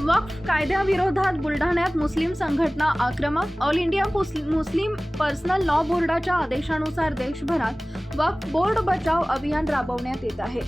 वक्फ कायद्याविरोधात बुलढाण्यात मुस्लिम संघटना आक्रमक all India Muslim personal law बोर्डाच्या आदेशानुसार देशभरात वक्फ बोर्ड बचाव अभियान राबवण्यात येत आहे.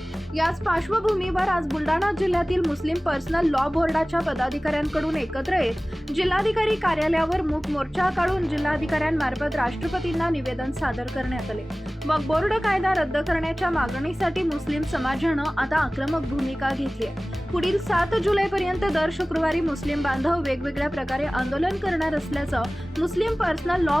याच पार्श्वभूमीवर आज बुलढाणा जिल्ह्यातील मुस्लिम पर्सनल लॉ बोर्डाच्या पदाधिकाऱ्यांकडून एकत्र येत जिल्हाधिकारी कार्यालयावर मूक मोर्चा काढून जिल्हाधिकाऱ्यांमार्फत राष्ट्रपतींना निवेदन सादर करण्यात आले. मग बोर्ड कायदा रद्द करण्याच्या मागणीसाठी मुस्लिम समाजानं आता आक्रमक भूमिका घेतली आहे. पुढील सात जुलैपर्यंत दर शुक्रवारी मुस्लिम बांधव वेगवेगळ्या प्रकारे आंदोलन करणार असल्याचं मुस्लिम पर्सनल लॉ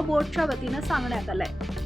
बोर्डच्या वतीनं सांगण्यात आलंय.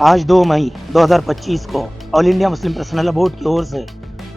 आज 2 मई 2025 को all India Muslim personal board की ओर से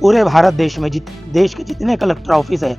पूरे भारत देश में जित, देश के जितने कलेक्टर ऑफ़िस है,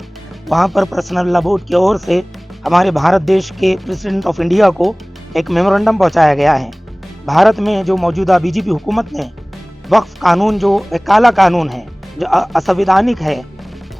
वहाँ पर पर्सनल बोर्ड की ओर से हमारे भारत देश के प्रेसिडेंट ऑफ़ इंडिया को एक मेमोरेंडम पहुँचाया गया है। भारत में जो मौजूदा बीजेपी हुकूमत ने वक्फ कानून, जो एक काला कानून है, जो असंवैधानिक है,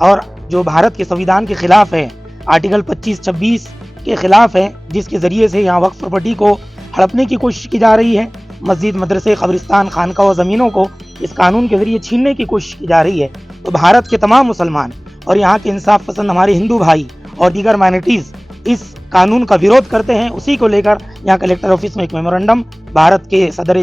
और जो भारत के संविधान के खिलाफ है, आर्टिकल 25-26 के खिलाफ है, जिसके ज़रिए से यहाँ वक्फ प्रॉपर्टी को हड़पने की कोशिश की जा रही है मस्जिद, मदरसे, कब्रिस्तान खानका और ज़मीनों को इस कानून के ज़रिए छीनने की कोशिश की जा रही है। तो भारत के तमाम मुसलमान और यहाँ के इंसाफ पसंद हमारे हिंदू भाई और दीगर माइनॉरिटीज़ इस कानून का विरोध करते हैं, उसी को लेकर यहाँ कलेक्टर ऑफ़िस में एक मेमोरेंडम भारत के सदर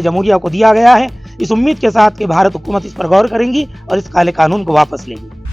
जमहूरिया को दिया गया है। इस उम्मीद के साथ कि भारत हुकूमत इस पर गौर करेंगी और इस काले कानून को वापस लेगी।